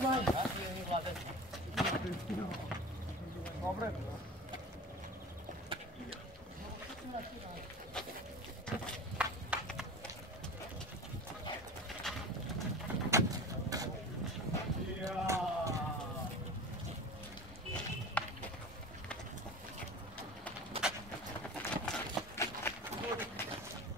Yeah.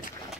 Parfait.